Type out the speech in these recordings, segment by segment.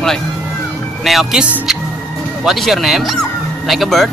Mulai. Neo kiss. What is your name? Like a bird?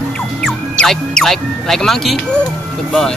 Like like like a monkey? Good boy.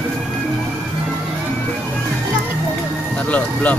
Ntar lo, belum.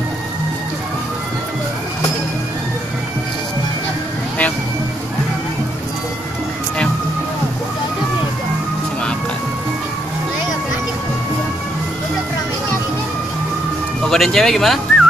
Si makan. Kok dan cewek gimana?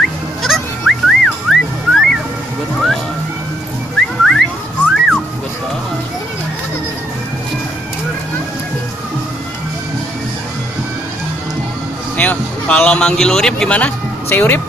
Ayo, kalau manggil urip gimana? Saya urip?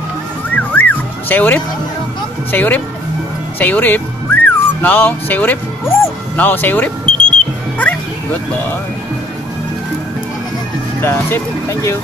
Saya urip? Saya urip? No, urip? No, urip? Good boy. Udah, sip. Thank you.